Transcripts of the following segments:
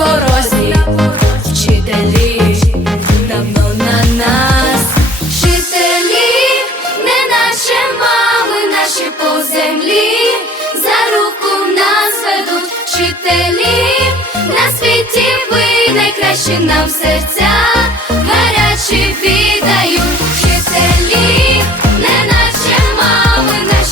порозі, вчителі давно на нас, вчителі, не наче мами наші по землі, за руку нас ведуть вчителі, на світі ви найкращі нам серця, гарячі віддають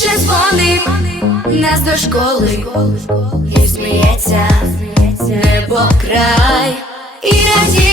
Кличе дзвоник нас до школи. І сміється небо край. І радіє